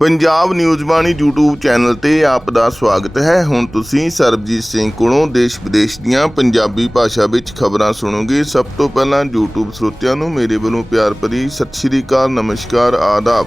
Punjab news Bani YouTube channel ਤੇ ਆਪ ਦਾ ਸਵਾਗਤ ਹੈ। ਹੁਣ ਤੁਸੀਂ ਸਰਬਜੀਤ ਸਿੰਘ ਕੋਲੋਂ ਦੇਸ਼ ਵਿਦੇਸ਼ ਦੀਆਂ ਪੰਜਾਬੀ ਭਾਸ਼ਾ ਵਿੱਚ ਖਬਰਾਂ ਸੁਣੋਗੇ। ਸਭ ਤੋਂ ਪਹਿਲਾਂ YouTube ਸਰੋਤਿਆਂ ਨੂੰ ਮੇਰੇ ਵੱਲੋਂ ਪਿਆਰ ਭਰੀ ਸਤਿ ਸ਼੍ਰੀ ਅਕਾਲ, ਨਮਸਕਾਰ, ਆਦਾਬ।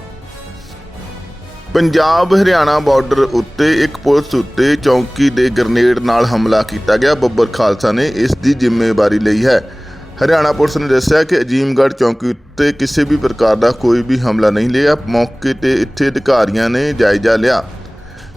ਪੰਜਾਬ ਹਰਿਆਣਾ ਬਾਰਡਰ ਉੱਤੇ ਇੱਕ ਪੁਲਿਸ ਉੱਤੇ ਚੌਂਕੀ ਦੇ ਗ੍ਰਨੇਡ ਨਾਲ ਹਮਲਾ ਕੀਤਾ ਗਿਆ। ਬੱਬਰ ਖਾਲਸਾ ਨੇ ਇਸ ਦੀ ਜ਼ਿੰਮੇਵਾਰੀ ਲਈ ਹੈ। ਹਰਿਆਣਾ ਪੁਲਿਸ ਨੇ ਦੱਸਿਆ ਕਿ ਅਜੀਮਗੜ੍ਹ ਚੌਂਕੀ ਉੱਤੇ ਕਿਸੇ ਵੀ ਪ੍ਰਕਾਰ ਦਾ ਕੋਈ ਵੀ ਹਮਲਾ ਨਹੀਂ ਲਿਆ। ਮੌਕੇ ਤੇ ਇੱਥੇ ਅਧਿਕਾਰੀਆਂ ਨੇ ਜਾਇਜ਼ਾ ਲਿਆ।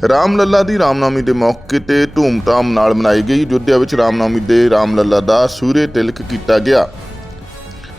ਰਾਮ ਲੱਲਾ ਦੀ ਰਾਮਨਵਮੀ ਦੇ ਮੌਕੇ ਤੇ ਧੂਮਧਾਮ ਨਾਲ ਮਨਾਈ ਗਈ। ਯੁੱਧਿਆ ਵਿੱਚ ਰਾਮਨਵਮੀ ਦੇ ਰਾਮ ਲੱਲਾ ਦਾ ਸੂਰੇ ਤਿਲਕ ਕੀਤਾ ਗਿਆ।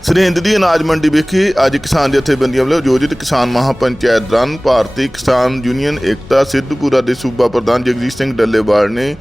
ਸਰਹਿੰਦ ਦੀ ਅਨਾਜ ਮੰਡੀ ਵਿਖੇ ਅੱਜ ਕਿਸਾਨ ਜਥੇਬੰਦੀਆਂ ਵੱਲੋਂ ਆਯੋਜਿਤ ਕਿਸਾਨ ਮਹਾਪੰਚਾਇਤ ਦੌਰਾਨ ਭਾਰਤੀ ਕਿਸਾਨ ਯੂਨੀਅਨ ਏਕਤਾ ਸਿੱਧੂਪੁਰਾ ਦੇ ਸੂਬਾ ਪ੍ਰਧਾਨ ਜਗਜੀਤ ਸਿੰਘ ਡੱਲੇਵਾਲ ਨੇ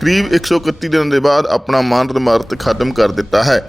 ਕਰੀਬ 131 ਦਿਨਾਂ ਦੇ ਬਾਅਦ ਆਪਣਾ ਮਾਨ ਰਮਾਰਤ ਖਤਮ ਕਰ ਦਿੱਤਾ ਹੈ।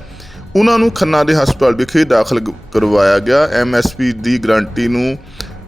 ਉਹਨਾਂ ਨੂੰ ਖੰਨਾ ਦੇ ਹਸਪਤਾਲ ਵਿਖੇ ਦਾਖਲ ਕਰਵਾਇਆ ਗਿਆ। ਐਮਐਸਪੀ ਦੀ ਗਰੰਟੀ ਨੂੰ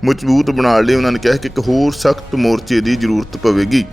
ਮਜ਼ਬੂਤ ਬਣਾਉਣ ਲਈ ਉਹਨਾਂ ਨੇ ਕਿਹਾ ਕਿ ਇੱਕ ਹੋਰ ਸਖਤ ਮੋਰਚੇ ਦੀ ਜ਼ਰੂਰਤ ਪਵੇਗੀ।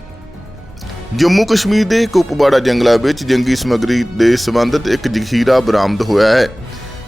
ਜੰਮੂ ਕਸ਼ਮੀਰ ਦੇ ਕੁਪਵਾੜਾ ਜੰਗਲਾਂ ਵਿੱਚ ਜੰਗੀ ਸਮੱਗਰੀ ਦੇ ਸੰਬੰਧਿਤ ਇੱਕ ਜ਼ਖੀਰਾ ਬਰਾਮਦ ਹੋਇਆ ਹੈ।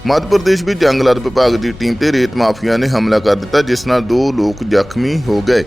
ਮੱਧ ਪ੍ਰਦੇਸ਼ ਵਿੱਚ ਜੰਗਲਾਤ ਵਿਭਾਗ ਦੀ ਟੀਮ ਤੇ ਰੇਤ ਮਾਫੀਆ ਨੇ ਹਮਲਾ ਕਰ ਦਿੱਤਾ, ਜਿਸ ਨਾਲ ਦੋ ਲੋਕ ਜ਼ਖਮੀ ਹੋ ਗਏ।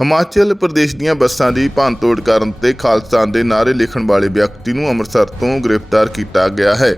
ਹਿਮਾਚਲ ਪ੍ਰਦੇਸ਼ ਦੀਆਂ ਬੱਸਾਂ ਦੀ ਭੰਨਤੋੜ ਕਰਨ ਤੇ ਖਾਲਸਤਾਨ ਦੇ ਨਾਅਰੇ ਲਿਖਣ ਵਾਲੇ ਵਿਅਕਤੀ ਨੂੰ ਅੰਮ੍ਰਿਤਸਰ ਤੋਂ ਗ੍ਰਿਫਤਾਰ ਕੀਤਾ ਗਿਆ ਹੈ।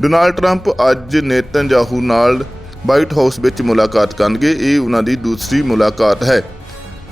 ਡੋਨਾਲਡ ਟਰੰਪ ਅੱਜ ਨੇਤਨਯਾਹੂ ਨਾਲ ਵਾਈਟ ਹਾਊਸ ਵਿੱਚ ਮੁਲਾਕਾਤ ਕਰਨਗੇ, ਇਹ ਉਹਨਾਂ ਦੀ ਦੂਸਰੀ ਮੁਲਾਕਾਤ ਹੈ।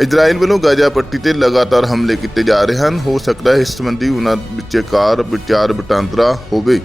ਇਜ਼ਰਾਈਲ ਵੱਲੋਂ ਗਾਜ਼ਾ ਪੱਟੀ ਤੇ ਲਗਾਤਾਰ ਹਮਲੇ ਕੀਤੇ ਜਾ ਰਹੇ ਹਨ। ਹੋ ਸਕਦਾ ਹੈ ਇਸ ਸੰਬੰਧੀ ਉਹਨਾਂ ਵਿਚਕਾਰ ਵਿਚਾਰ ਵਟਾਂਦਰਾ ਹੋਵੇ।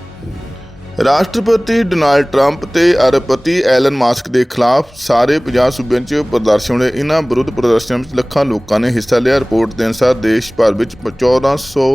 ਰਾਸ਼ਟਰਪਤੀ ਡੋਨਾਲਡ ਟਰੰਪ ਤੇ ਅਰਬਪਤੀ ਐਲਨ ਮਾਸਕ ਦੇ ਖਿਲਾਫ ਸਾਰੇ 50 ਸੂਬਿਆਂ 'ਚ ਪ੍ਰਦਰਸ਼ਨ ਹੋਏ ਇਹਨਾਂ ਵਿਰੁੱਧ ਪ੍ਰਦਰਸ਼ਨਾਂ ਵਿੱਚ ਲੱਖਾਂ ਲੋਕਾਂ ਨੇ ਹਿੱਸਾ ਲਿਆ। ਰਿਪੋਰਟ ਦੇ ਅਨੁਸਾਰ ਦੇਸ਼ ਭਰ ਵਿੱਚ 1400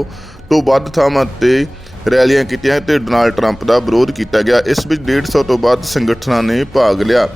ਤੋਂ ਵੱਧ ਥਾਵਾਂ ਤੇ ਰੈਲੀਆਂ ਕੀਤੀਆਂ ਤੇ ਡੋਨਾਲਡ ਟਰੰਪ ਦਾ ਵਿਰੋਧ ਕੀਤਾ ਗਿਆ। ਇਸ ਵਿੱਚ 150 ਤੋਂ ਵੱਧ ਸੰਗਠਨਾਂ ਨੇ ਭਾਗ ਲਿਆ।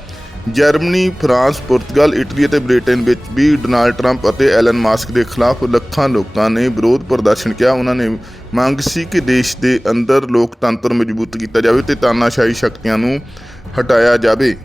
ਜਰਮਨੀ, ਫਰਾਂਸ, ਪੁਰਤਗਾਲ, ਇਟਲੀ ਅਤੇ ਬ੍ਰਿਟੇਨ ਵਿੱਚ ਵੀ ਡੋਨਾਲਡ ਟਰੰਪ ਅਤੇ ਐਲਨ ਮਾਸਕ ਦੇ ਖਿਲਾਫ ਲੱਖਾਂ ਲੋਕਾਂ ਨੇ ਵਿਰੋਧ ਪ੍ਰਦਰਸ਼ਨ ਕੀਤਾ ਉਹਨਾਂ ਨੇ ਮੰਗ ਸੀ ਕਿ ਦੇਸ਼ ਦੇ ਅੰਦਰ ਲੋਕਤੰਤਰ ਮਜ਼ਬੂਤ ਕੀਤਾ ਜਾਵੇ ਤੇ ਤਾਨਾਸ਼ਾਹੀ ਸ਼ਕਤੀਆਂ ਨੂੰ ਹਟਾਇਆ ਜਾਵੇ।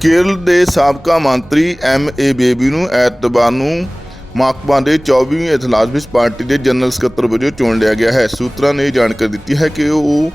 ਕੇਰਲ ਦੇ ਸਾਬਕਾ ਮੰਤਰੀ ਐਮ ਏ ਬੇਬੀ ਨੂੰ ਐਤਵਾਰ ਨੂੰ ਮਾਕਪਾ ਦੇ 24ਵੇਂ ਇਜਲਾਸ ਵਿੱਚ ਪਾਰਟੀ ਦੇ ਜਨਰਲ ਸਕੱਤਰ ਵਜੋਂ ਚੁਣ ਲਿਆ ਗਿਆ ਹੈ। ਸੂਤਰਾਂ ਨੇ ਇਹ ਜਾਣਕਾਰੀ ਦਿੱਤੀ ਹੈ ਕਿ ਉਹ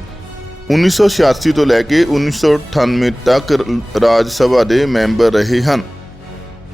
1986 ਤੋਂ ਲੈ ਕੇ 1998 ਤੱਕ ਰਾਜ ਸਭਾ ਦੇ ਮੈਂਬਰ ਰਹੇ ਹਨ।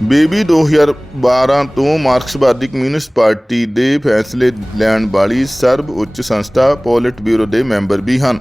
ਬੇਬੀ 2012 ਤੋਂ ਮਾਰਕਸਵਾਦੀ ਕਮਿਊਨਿਸਟ ਪਾਰਟੀ ਦੇ ਫੈਸਲੇ ਲੈਣ ਵਾਲੀ ਸਰਬ ਉੱਚ ਸੰਸਥਾ ਪੋਲਿਟ ਬਿਊਰੋ ਦੇ ਮੈਂਬਰ ਵੀ ਹਨ।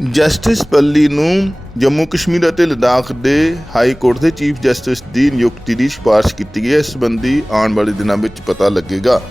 ਜਸਟਿਸ ਪੱਲੀ ਨੂੰ ਜੰਮੂ ਕਸ਼ਮੀਰ ਅਤੇ ਲਦਾਖ ਦੇ ਹਾਈ ਕੋਰਟ ਦੇ ਚੀਫ ਜਸਟਿਸ ਦੀ ਨਿਯੁਕਤੀ ਦੀ ਸਿਫਾਰਿਸ਼ ਕੀਤੀ ਗਈ ਹੈ। ਇਸ ਸੰਬੰਧੀ ਆਉਣ ਵਾਲੇ ਦਿਨਾਂ ਵਿੱਚ ਪਤਾ ਲੱਗੇਗਾ।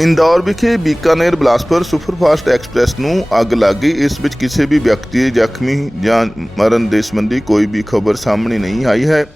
ਇੰਦੌਰ ਵਿਖੇ ਬੀਕਾਨੇਰ, ਬਲਾਸਪੁਰ, ਸੁਪਰਫਾਸਟ ਐਕਸਪ੍ਰੈਸ ਨੂੰ ਅੱਗ ਲੱਗ ਗਈ। ਇਸ ਵਿੱਚ ਕਿਸੇ ਵੀ ਵਿਅਕਤੀ ਦੇ ਜ਼ਖਮੀ ਜਾਂ ਮਰਨ ਦੇ ਸੰਬੰਧੀ ਕੋਈ ਵੀ ਖਬਰ ਸਾਹਮਣੇ ਨਹੀਂ ਆਈ ਹੈ।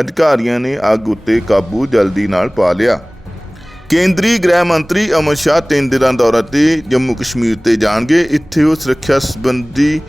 ਅਧਿਕਾਰੀਆਂ ਨੇ ਅੱਗ ਉੱਤੇ ਕਾਬੂ ਜਲਦੀ ਨਾਲ ਪਾ ਲਿਆ। ਕੇਂਦਰੀ ਗ੍ਰਹਿ ਮੰਤਰੀ ਅਮਿਤ ਸ਼ਾਹ ਤਿੰਨ ਦਿਨਾਂ ਦੌਰਾ ਤੇ ਜੰਮੂ ਕਸ਼ਮੀਰ ਤੇ ਜਾਣਗੇ। ਇੱਥੇ ਉਹ ਸੁਰੱਖਿਆ ਸੰਬੰਧੀ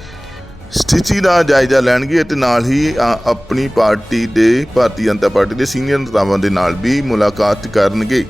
ਸਥਿਤੀ ਦਾ ਜਾਇਜ਼ਾ ਲੈਣਗੇ ਅਤੇ ਨਾਲ ਹੀ ਆ- ਆਪਣੀ ਪਾਰਟੀ ਦੇ, ਭਾਰਤੀ ਜਨਤਾ ਪਾਰਟੀ ਦੇ ਸੀਨੀਅਰ ਨੇਤਾਵਾਂ ਦੇ ਨਾਲ ਵੀ ਮੁਲਾਕਾਤ ਕਰਨਗੇ।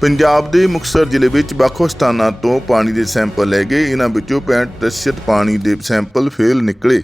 ਪੰਜਾਬ ਦੇ ਮੁਕਤਸਰ ਜ਼ਿਲ੍ਹੇ ਵਿੱਚ ਵੱਖ-ਵੱਖ ਸਥਾਨਾਂ ਤੋਂ ਪਾਣੀ ਦੇ ਸੈਂਪਲ ਲਏ ਗਏ। ਇਹਨਾਂ ਵਿੱਚੋਂ 65% ਪਾਣੀ ਦੇ ਸੈਂਪਲ ਫੇਲ ਨਿਕਲੇ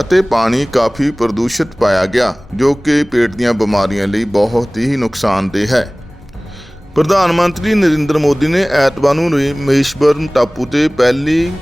ਅਤੇ ਪਾਣੀ ਕਾਫੀ ਪ੍ਰਦੂਸ਼ਿਤ ਪਾਇਆ ਗਿਆ, ਜੋ ਕਿ ਪੇਟ ਦੀਆਂ ਬਿਮਾਰੀਆਂ ਲਈ ਬਹੁਤ ਹੀ ਨੁਕਸਾਨਦੇਹ ਹੈ। ਪ੍ਰਧਾਨ ਮੰਤਰੀ ਨਰਿੰਦਰ ਮੋਦੀ ਨੇ ਐਤਵਾਰ ਨੂੰ ਰਮੇਸ਼ਵਰਮ ਟਾਪੂ ਤੇ ਪਹਿਲੀ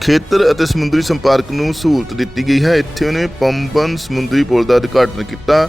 ਖੇਤਰ ਅਤੇ ਸਮੁੰਦਰੀ ਸੰਪਰਕ ਨੂੰ ਸਹੂਲਤ ਦਿੱਤੀ ਗਈ ਹੈ। ਇੱਥੇ ਉਹਨੇ ਪੰਬਨ ਸਮੁੰਦਰੀ ਪੁਲ ਦਾ ਉਦਘਾਟਨ ਕੀਤਾ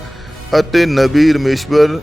ਅਤੇ ਨਵੀ ਰਮੇਸ਼ਵਰ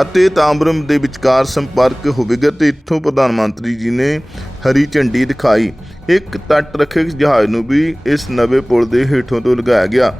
ਅਤੇ ਤਾਂਬਰਮ ਦੇ ਵਿਚਕਾਰ ਸੰਪਰਕ ਹੋਵੇਗਾ ਤੇ ਇੱਥੋਂ ਪ੍ਰਧਾਨ ਮੰਤਰੀ ਜੀ ਨੇ ਹਰੀ ਝੰਡੀ ਦਿਖਾਈ। ਇੱਕ ਤੱਟ ਰੱਖੇ ਜਹਾਜ਼ ਨੂੰ ਵੀ ਇਸ ਨਵੇਂ ਪੁਲ ਦੇ ਹੇਠੋਂ ਤੋਂ ਲਗਾਇਆ ਗਿਆ।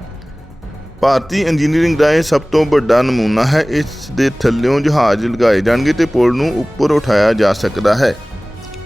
ਭਾਰਤੀ ਇੰਜੀਨੀਅਰਿੰਗ ਦਾ ਇਹ ਸਭ ਤੋਂ ਵੱਡਾ ਨਮੂਨਾ ਹੈ, ਇਸ ਦੇ ਥੱਲਿਓਂ ਜਹਾਜ਼ ਲਗਾਏ ਜਾਣਗੇ ਤੇ ਪੁਲ ਨੂੰ ਉੱਪਰ ਉਠਾਇਆ ਜਾ ਸਕਦਾ ਹੈ।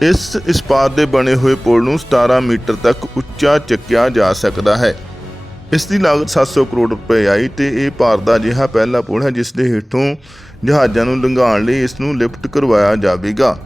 ਇਸ ਇਸਪਾਤ ਦੇ ਬਣੇ ਹੋਏ ਪੁਲ ਨੂੰ 17 ਮੀਟਰ ਤੱਕ ਉੱਚਾ ਚੱਕਿਆ ਜਾ ਸਕਦਾ ਹੈ। ਇਸ ਦੀ ਲਾਗਤ 700 ਕਰੋੜ ਰੁਪਏ ਆਈ ਤੇ ਇਹ ਭਾਰਤ ਦਾ ਅਜਿਹਾ ਪਹਿਲਾ ਪੁਲ ਹੈ, ਜਿਸ ਦੇ ਹੇਠੋਂ ਜਹਾਜ਼ਾਂ ਨੂੰ ਲੰਘਾਉਣ ਲਈ ਇਸ ਨੂੰ ਲਿਫਟ ਕਰਵਾਇਆ ਜਾਵੇਗਾ।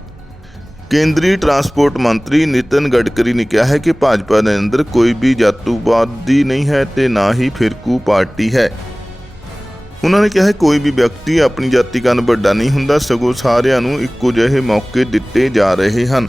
ਕੇਂਦਰੀ ਟਰਾਂਸਪੋਰਟ ਮੰਤਰੀ ਨਿਤਨ ਗਡਕਰੀ ਨੇ ਕਿਹਾ ਹੈ ਕਿ ਭਾਜਪਾ ਦੇ ਅੰਦਰ ਕੋਈ ਵੀ ਜਾਤੂਵਾਦੀ ਨਹੀਂ ਹੈ ਤੇ ਨਾ ਹੀ ਫਿਰਕੂ ਪਾਰਟੀ ਹੈ। ਉਹਨਾਂ ਨੇ ਕਿਹਾ ਕੋਈ ਵੀ ਵਿਅਕਤੀ ਆਪਣੀ ਜਾਤੀ ਕਾਰਨ ਵੱਡਾ ਨਹੀਂ ਹੁੰਦਾ, ਸਗੋਂ ਸਾਰਿਆਂ ਨੂੰ ਇੱਕੋ ਜਿਹੇ ਮੌਕੇ ਦਿੱਤੇ ਜਾ ਰਹੇ ਹਨ।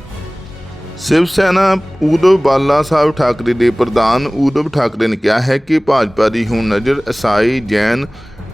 ਸ਼ਿਵ ਸੈਨਾ ਉਦਵ ਬਾਲਾ ਸਾਹਿਬ ਠਾਕਰੇ ਦੇ ਪ੍ਰਧਾਨ ਉਦਵ ਠਾਕਰੇ ਨੇ ਕਿਹਾ ਹੈ ਕਿ ਭਾਜਪਾ ਦੀ ਹੁਣ ਨਜ਼ਰ ਈਸਾਈ, ਜੈਨ,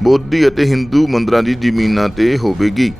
ਬੋਧੀ ਅਤੇ ਹਿੰਦੂ ਮੰਦਰਾਂ ਦੀ ਜ਼ਮੀਨਾਂ ਤੇ ਹੋਵੇਗੀ।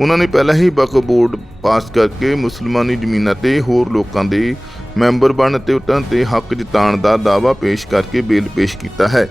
ਉਹਨਾਂ ਨੇ ਪਹਿਲਾਂ ਹੀ ਵਕਫ ਬੋਰਡ ਪਾਸ ਕਰਕੇ ਮੁਸਲਮਾਨੀ ਜ਼ਮੀਨਾਂ ਤੇ ਹੋਰ ਲੋਕਾਂ ਦੇ ਮੈਂਬਰ ਬਣ ਅਤੇ ਉਹਨਾਂ ਤੇ ਹੱਕ ਜਤਾਉਣ ਦਾ ਦਾਅਵਾ ਪੇਸ਼ ਕਰਕੇ ਬੇਲ ਪੇਸ਼ ਕੀਤਾ ਹੈ।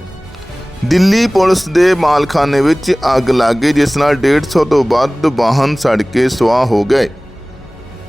ਦਿੱਲੀ ਪੁਲਿਸ ਦੇ ਮਾਲਖਾਨੇ ਵਿੱਚ ਅੱਗ ਲੱਗ ਗਈ, ਜਿਸ ਨਾਲ 150 ਤੋਂ ਵੱਧ ਵਾਹਨ ਸੜ ਕੇ ਸੁਆਹ ਹੋ ਗਏ।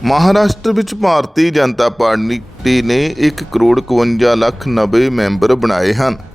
ਮਹਾਰਾਸ਼ਟਰ ਵਿੱਚ ਭਾਰਤੀ ਜਨਤਾ ਪਾਰਟੀ ਨੇ 1 ਕਰੋੜ 51 ਲੱਖ ਨਵੇਂ ਮੈਂਬਰ ਬਣਾਏ ਹਨ।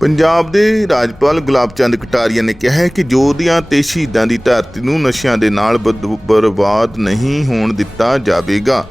ਪੰਜਾਬ ਦੇ ਰਾਜਪਾਲ ਗੁਲਾਬ ਚੰਦ ਕਟਾਰੀਆ ਨੇ ਕਿਹਾ ਹੈ ਕਿ ਯੋਧਿਆਂ ਤੇ ਸ਼ਹੀਦਾਂ ਦੀ ਧਰਤੀ ਨੂੰ ਨਸ਼ਿਆਂ ਦੇ ਨਾਲ ਬਰਬਾਦ ਨਹੀਂ ਹੋਣ ਦਿੱਤਾ ਜਾਵੇਗਾ।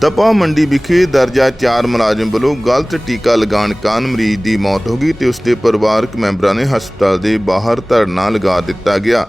ਤਪਾ ਮੰਡੀ ਵਿਖੇ ਦਰਜਾ 4 ਮੁਲਾਜ਼ਮ ਵੱਲੋਂ ਗਲਤ ਟੀਕਾ ਲਗਾਉਣ ਕਾਰਨ ਮਰੀਜ਼ ਦੀ ਮੌਤ ਹੋ ਗਈ ਤੇ ਉਸ ਦੇ ਪਰਿਵਾਰਕ ਮੈਂਬਰਾਂ ਨੇ ਹਸਪਤਾਲ ਦੇ ਬਾਹਰ ਧਰਨਾ ਲਗਾ ਦਿੱਤਾ ਗਿਆ।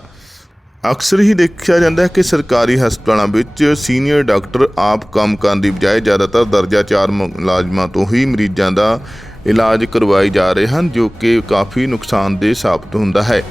ਅਕਸਰ ਹੀ ਦੇਖਿਆ ਜਾਂਦਾ ਹੈ ਕਿ ਸਰਕਾਰੀ ਹਸਪਤਾਲਾਂ ਵਿੱਚ ਸੀਨੀਅਰ ਡਾਕਟਰ ਆਪ ਕੰਮ ਕਰਨ ਦੀ ਬਜਾਏ ਜ਼ਿਆਦਾਤਰ ਦਰਜਾ 4 ਮੁਲਾਜ਼ਮਾਂ ਤੋਂ ਹੀ ਮਰੀਜ਼ਾਂ ਦਾ ਇਲਾਜ ਕਰਵਾਏ ਜਾ ਰਹੇ ਹਨ, ਜੋ ਕਿ ਕਾਫੀ ਨੁਕਸਾਨਦੇਹ ਸਾਬਤ ਹੁੰਦਾ ਹੈ।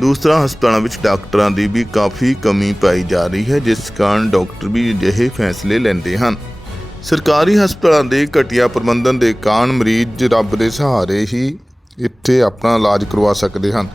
ਦੂਸਰਾ, ਹਸਪਤਾਲਾਂ ਵਿੱਚ ਡਾਕਟਰਾਂ ਦੀ ਵੀ ਕਾਫੀ ਕਮੀ ਪਾਈ ਜਾ ਰਹੀ ਹੈ, ਜਿਸ ਕਾਰਨ ਡਾਕਟਰ ਵੀ ਅਜਿਹੇ ਫੈਸਲੇ ਲੈਂਦੇ ਹਨ। ਸਰਕਾਰੀ ਹਸਪਤਾਲਾਂ ਦੇ ਘਟੀਆ ਪ੍ਰਬੰਧਨ ਦੇ ਕਾਰਨ ਮਰੀਜ਼ ਰੱਬ ਦੇ ਸਹਾਰੇ ਹੀ ਇੱਥੇ ਆਪਣਾ ਇਲਾਜ ਕਰਵਾ ਸਕਦੇ ਹਨ।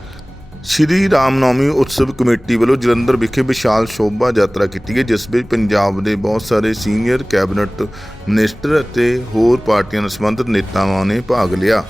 ਸ਼੍ਰੀ ਰਾਮਨੌਮੀ ਉਤਸਵ ਕਮੇਟੀ ਵੱਲੋਂ ਜਲੰਧਰ ਵਿਖੇ ਵਿਸ਼ਾਲ ਸ਼ੋਭਾ ਯਾਤਰਾ ਕੀਤੀ ਗਈ, ਜਿਸ ਵਿੱਚ ਪੰਜਾਬ ਦੇ ਬਹੁਤ ਸਾਰੇ ਸੀਨੀਅਰ ਕੈਬਨਿਟ ਮਿਨਿਸਟਰ ਅਤੇ ਹੋਰ ਪਾਰਟੀਆਂ ਨਾਲ ਸੰਬੰਧਿਤ ਨੇਤਾਵਾਂ ਨੇ ਭਾਗ ਲਿਆ।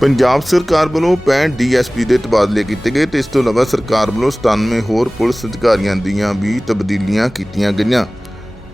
ਪੰਜਾਬ ਸਰਕਾਰ ਵੱਲੋਂ 65 ਡੀਐਸਪੀ ਦੇ ਤਬਾਦਲੇ ਕੀਤੇ ਗਏ ਤੇ ਇਸ ਤੋਂ ਇਲਾਵਾ ਸਰਕਾਰ ਵੱਲੋਂ 97 ਹੋਰ ਪੁਲਿਸ ਅਧਿਕਾਰੀਆਂ ਦੀਆਂ ਵੀ ਤਬਦੀਲੀਆਂ ਕੀਤੀਆਂ ਗਈਆਂ।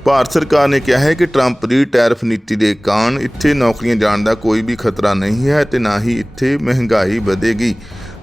ਭਾਰਤ ਸਰਕਾਰ ਨੇ ਕਿਹਾ ਹੈ ਕਿ ਟਰੰਪ ਦੀ ਟੈਰਿਫ ਨੀਤੀ ਦੇ ਕਾਰਨ ਇੱਥੇ ਨੌਕਰੀਆਂ ਜਾਣ ਦਾ ਕੋਈ ਵੀ ਖਤਰਾ ਨਹੀਂ ਹੈ ਤੇ ਨਾ ਹੀ ਇੱਥੇ ਮਹਿੰਗਾਈ ਵਧੇਗੀ।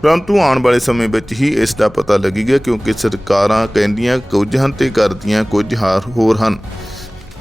ਪਰੰਤੂ ਆਉਣ ਵਾਲੇ ਸਮੇਂ ਵਿੱਚ ਹੀ ਇਸ ਦਾ ਪਤਾ ਲੱਗੇਗਾ ਕਿਉਂਕਿ ਸਰਕਾਰਾਂ ਕਹਿੰਦੀਆਂ ਕੁਝ ਹਨ ਤੇ ਕਰਦੀਆਂ ਕੁਝ ਹਾਰ ਹੋਰ ਹਨ।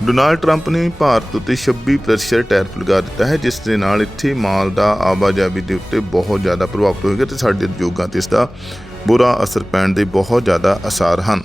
ਡੋਨਾਲਡ ਟਰੰਪ ਨੇ ਭਾਰਤ ਉੱਤੇ 26% ਟੈਰਿਫ ਲਗਾ ਦਿੱਤਾ ਹੈ, ਜਿਸ ਦੇ ਨਾਲ ਇੱਥੇ ਮਾਲ ਦਾ ਆਵਾਜਾਈ ਦੇ ਉੱਤੇ ਬਹੁਤ ਜ਼ਿਆਦਾ ਪ੍ਰਭਾਵ ਹੋਏਗਾ ਤੇ ਸਾਡੇ ਉਦਯੋਗਾਂ ਤੇ ਇਸ ਦਾ ਬੁਰਾ ਅਸਰ ਪੈਣ ਦੇ ਬਹੁਤ ਜ਼ਿਆਦਾ ਅਸਾਰ ਹਨ।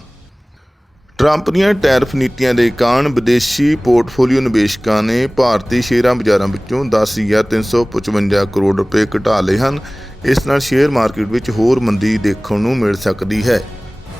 ਟਰੰਪ ਦੀਆਂ ਟੈਰਿਫ ਨੀਤੀਆਂ ਦੇ ਕਾਰਨ ਵਿਦੇਸ਼ੀ ਪੋਰਟਫੋਲੀਓ ਨਿਵੇਸ਼ਕਾਂ ਨੇ ਭਾਰਤੀ ਸ਼ੇਅਰਾਂ ਬਾਜ਼ਾਰਾਂ ਵਿੱਚੋਂ 10355 ਕਰੋੜ ਰੁਪਏ ਘਟਾ ਲਏ ਹਨ। ਇਸ ਨਾਲ ਸ਼ੇਅਰ ਮਾਰਕੀਟ ਵਿੱਚ ਹੋਰ ਮੰਦੀ ਦੇਖਣ ਨੂੰ ਮਿਲ ਸਕਦੀ ਹੈ।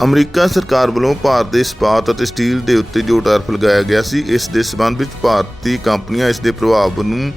ਅਮਰੀਕਾ ਸਰਕਾਰ ਵੱਲੋਂ ਭਾਰਤ ਦੇ ਇਸਪਾਤ ਅਤੇ ਸਟੀਲ ਦੇ ਉੱਤੇ ਜੋ ਟੈਰਿਫ ਲਗਾਇਆ ਗਿਆ ਸੀ, ਇਸ ਦੇ ਸਬੰਧ ਵਿੱਚ ਭਾਰਤੀ ਕੰਪਨੀਆਂ ਇਸ ਦੇ ਪ੍ਰਭਾਵ ਨੂੰ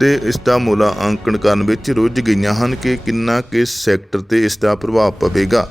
ਤੇ ਇਸ ਦਾ ਮੁਲਾਂਕਣ ਕਰਨ ਵਿੱਚ ਰੁੱਝ ਗਈਆਂ ਹਨ ਕਿ ਕਿੰਨਾ ਕਿਸ ਸੈਕਟਰ ਤੇ ਇਸ ਦਾ ਪ੍ਰਭਾਵ ਪਵੇਗਾ।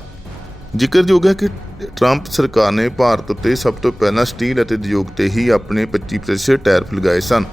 ਜ਼ਿਕਰਯੋਗ ਹੈ ਕਿ ਟਰੰਪ ਸਰਕਾਰ ਨੇ ਭਾਰਤ ਉੱਤੇ ਸਭ ਤੋਂ ਪਹਿਲਾਂ ਸਟੀਲ ਅਤੇ ਉਦਯੋਗ ਤੇ ਹੀ ਆਪਣੇ 25% ਟੈਰਿਫ ਲਗਾਏ ਸਨ।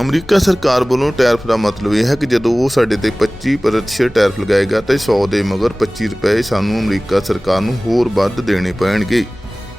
ਅਮਰੀਕਾ ਸਰਕਾਰ ਵੱਲੋਂ ਟੈਰਫ ਦਾ ਮਤਲਬ ਇਹ ਹੈ ਕਿ ਜਦੋਂ ਉਹ ਸਾਡੇ ਤੇ 25% ਟੈਰਫ ਲਗਾਏਗਾ ਤਾਂ 100 ਦੇ ਮਗਰ 25 ਰੁਪਏ ਸਾਨੂੰ ਅਮਰੀਕਾ ਸਰਕਾਰ ਨੂੰ ਹੋਰ ਵੱਧ ਦੇਣੇ ਪੈਣਗੇ।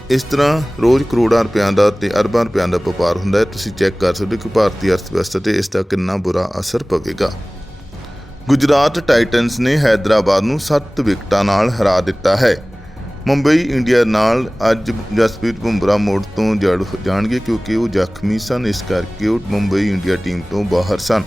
ਇਸ ਤਰ੍ਹਾਂ ਰੋਜ਼ ਕਰੋੜਾਂ ਰੁਪਇਆਂ ਦਾ ਤੇ ਅਰਬਾਂ ਰੁਪਇਆਂ ਦਾ ਵਪਾਰ ਹੁੰਦਾ ਹੈ। ਤੁਸੀਂ ਚੈੱਕ ਕਰ ਸਕਦੇ ਹੋ ਕਿ ਭਾਰਤੀ ਅਰਥਵਿਵਸਥਾ ਤੇ ਇਸ ਦਾ ਕਿੰਨਾ ਬੁਰਾ ਅਸਰ ਪਵੇਗਾ। ਗੁਜਰਾਤ ਟਾਈਟਨਸ ਨੇ ਹੈਦਰਾਬਾਦ ਨੂੰ 7 ਵਿਕਟਾਂ ਨਾਲ ਹਰਾ ਦਿੱਤਾ ਹੈ। ਮੁੰਬਈ, ਇੰਡੀਆ ਨਾਲ ਅੱਜ ਜਸਪ੍ਰੀਤ ਬੁਮਰਾਹ ਮੋੜ ਤੋਂ ਜੜ ਜਾਣਗੇ ਕਿਉਂਕਿ ਉਹ ਜ਼ਖਮੀ ਸਨ, ਇਸ ਕਰਕੇ ਉਹ ਮੁੰਬਈ, ਇੰਡੀਆ ਟੀਮ ਤੋਂ ਬਾਹਰ ਸਨ।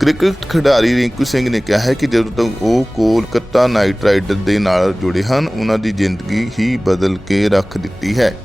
ਕ੍ਰਿਕਟ ਖਿਡਾਰੀ ਰਿੰਕੂ ਸਿੰਘ ਨੇ ਕਿਹਾ ਹੈ ਕਿ ਜਦੋਂ ਤੱਕ ਉਹ ਕੋਲਕਾਤਾ ਨਾਈਟ ਰਾਈਡਰ ਦੇ ਨਾਲ ਜੁੜੇ ਹਨ, ਉਹਨਾਂ ਦੀ ਜ਼ਿੰਦਗੀ ਹੀ ਬਦਲ ਕੇ ਰੱਖ ਦਿੱਤੀ ਹੈ।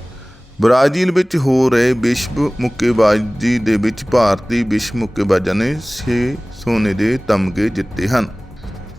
ਬ੍ਰਾਜ਼ੀਲ ਵਿੱਚ ਹੋ ਰਹੇ ਵਿਸ਼ਵ ਮੁੱਕੇਬਾਜ਼ੀ ਦੇ ਵਿੱਚ ਭਾਰਤੀ ਵਿਸ਼ਵ ਮੁੱਕੇਬਾਜ਼ਾਂ ਨੇ 6 ਸੋਨੇ ਦੇ ਤਮਗੇ ਜਿੱਤੇ ਹਨ।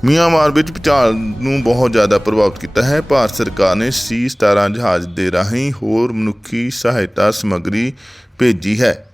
ਮਿਆਂਮਾਰ ਵਿੱਚ ਭੂਚਾਲ ਨੂੰ ਬਹੁਤ ਜ਼ਿਆਦਾ ਪ੍ਰਭਾਵਿਤ ਕੀਤਾ ਹੈ। ਭਾਰਤ ਸਰਕਾਰ ਨੇ ਸੀ 17 ਜਹਾਜ਼ ਦੇ ਰਾਹੀਂ ਹੋਰ ਮਨੁੱਖੀ ਸਹਾਇਤਾ ਸਮੱਗਰੀ ਭੇਜੀ ਹੈ।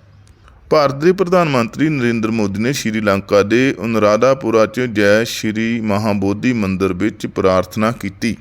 ਭਾਰਤ ਦੇ ਪ੍ਰਧਾਨ ਮੰਤਰੀ ਨਰਿੰਦਰ ਮੋਦੀ ਨੇ ਸ਼੍ਰੀਲੰਕਾ ਦੇ ਅਨੁਰਾਧਾਪੁਰਾ 'ਚ ਜੈ ਸ਼੍ਰੀ ਮਹਾਬੋਧੀ ਮੰਦਿਰ ਵਿੱਚ ਪ੍ਰਾਰਥਨਾ ਕੀਤੀ।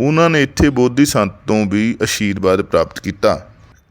ਉਹਨਾਂ ਨੇ ਇੱਥੇ ਬੋਧੀ ਸੰਤ ਤੋਂ ਵੀ ਅਸ਼ੀਰਵਾਦ ਪ੍ਰਾਪਤ ਕੀਤਾ।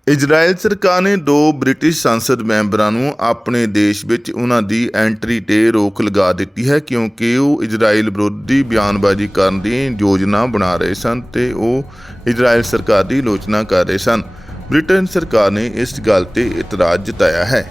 ਇਜ਼ਰਾਈਲ ਸਰਕਾਰ ਨੇ ਦੋ ਬ੍ਰਿਟਿਸ਼ ਸੰਸਦ ਮੈਂਬਰਾਂ ਨੂੰ ਆਪਣੇ ਦੇਸ਼ ਵਿੱਚ ਉਹਨਾਂ ਦੀ ਐਂਟਰੀ ਤੇ ਰੋਕ ਲਗਾ ਦਿੱਤੀ ਹੈ, ਕਿਉਂਕਿ ਉਹ ਇਜ਼ਰਾਈਲ ਵਿਰੋਧੀ ਬਿਆਨਬਾਜ਼ੀ ਕਰਨ ਦੀ ਯੋਜਨਾ ਬਣਾ ਰਹੇ ਸਨ ਤੇ ਉਹ ਇਜ਼ਰਾਈਲ ਸਰਕਾਰ ਦੀ ਆਲੋਚਨਾ ਕਰ ਰਹੇ ਸਨ। ਬ੍ਰਿਟਨ ਸਰਕਾਰ ਨੇ ਇਸ ਗੱਲ ਤੇ ਇਤਰਾਜ਼ ਜਤਾਇਆ ਹੈ।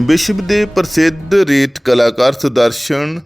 ਵਿਸ਼ਵ ਦੇ ਪ੍ਰਸਿੱਧ ਰੇਤ ਕਲਾਕਾਰ ਸੁਦਰਸ਼ਨ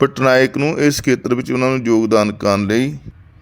ਪਟਨਾਇਕ ਨੂੰ ਇਸ ਖੇਤਰ ਵਿੱਚ ਉਹਨਾਂ ਨੂੰ ਯੋਗਦਾਨ ਕਰਨ ਲਈ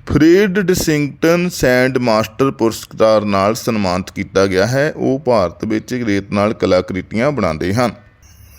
ਫਰੀਡ ਡਿਸਿੰਗਟਨ ਸੈਂਡ ਮਾਸਟਰ ਪੁਰਸਕਾਰ ਨਾਲ ਸਨਮਾਨਿਤ ਕੀਤਾ ਗਿਆ ਹੈ। ਉਹ ਭਾਰਤ ਵਿੱਚ ਰੇਤ ਨਾਲ ਕਲਾਕ੍ਰਿਤੀਆਂ ਬਣਾਉਂਦੇ ਹਨ।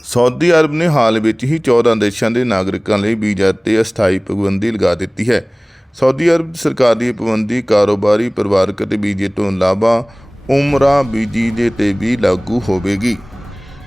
ਸਾਊਦੀ ਅਰਬ ਨੇ ਹਾਲ ਵਿੱਚ ਹੀ 14 ਦੇਸ਼ਾਂ ਦੇ ਨਾਗਰਿਕਾਂ ਲਈ ਵੀਜ਼ਾ ਤੇ ਅਸਥਾਈ ਪਾਬੰਦੀ ਲਗਾ ਦਿੱਤੀ ਹੈ। ਸਾਊਦੀ ਅਰਬ ਸਰਕਾਰ ਦੀ ਪਾਬੰਦੀ ਕਾਰੋਬਾਰੀ, ਪਰਿਵਾਰਕ ਅਤੇ ਵੀਜ਼ੇ ਤੋਂ ਇਲਾਵਾ ਉਮਰਾ ਵੀਜ਼ੇ ਤੇ ਵੀ ਲਾਗੂ ਹੋਵੇਗੀ।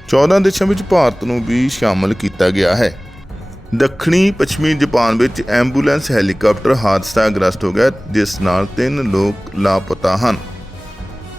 14 ਦੇਸ਼ਾਂ ਵਿੱਚ ਭਾਰਤ ਨੂੰ ਵੀ ਸ਼ਾਮਲ ਕੀਤਾ ਗਿਆ ਹੈ। ਦੱਖਣੀ ਪੱਛਮੀ ਜਾਪਾਨ ਵਿੱਚ ਐਂਬੂਲੈਂਸ, ਹੈਲੀਕਾਪਟਰ ਹਾਦਸਾ ਗ੍ਰਸਤ ਹੋ ਗਿਆ, ਜਿਸ ਨਾਲ ਤਿੰਨ ਲੋਕ ਲਾਪਤਾ ਹਨ।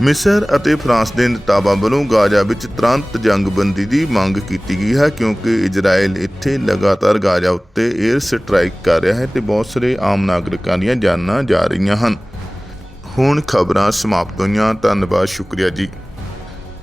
ਮਿਸਰ ਅਤੇ ਫਰਾਂਸ ਦੇ ਨੇਤਾਵਾਂ ਵੱਲੋਂ ਗਾਜ਼ਾ ਵਿੱਚ ਤੁਰੰਤ ਜੰਗਬੰਦੀ ਦੀ ਮੰਗ ਕੀਤੀ ਗਈ ਹੈ, ਕਿਉਂਕਿ ਇਜ਼ਰਾਈਲ ਇੱਥੇ ਲਗਾਤਾਰ ਗਾਜ਼ਾ ਉੱਤੇ 에ਅਰ ਸਟ੍ਰਾਈਕ ਕਰ ਰਿਹਾ ਹੈ ਤੇ ਬਹੁਤ ਸਾਰੇ ਆਮ ਨਾਗਰਿਕਾਂ ਦੀਆਂ ਜਾਨਾਂ ਜਾ ਰਹੀਆਂ ਹਨ। ਹੁਣ ਖਬਰਾਂ ਸਮਾਪਤ ਹੋਈਆਂ, ਧੰਨਵਾਦ, ਸ਼ੁਕਰੀਆ ਜੀ।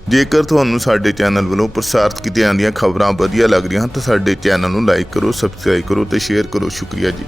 ਜੇਕਰ ਤੁਹਾਨੂੰ ਸਾਡੇ ਚੈਨਲ ਵੱਲੋਂ ਪ੍ਰਸਾਰਿਤ ਕੀਤੀਆਂ ਜਾਂਦੀਆਂ ਖਬਰਾਂ ਵਧੀਆ ਲੱਗਦੀਆਂ ਹਨ ਤਾਂ ਸਾਡੇ ਚੈਨਲ ਨੂੰ ਲਾਈਕ ਕਰੋ ਸਬਸਕ੍ਰਾਈਬ ਕਰੋ ਤੇ ਸ਼ੇਅਰ ਕਰੋ। ਸ਼ੁਕਰੀਆ ਜੀ।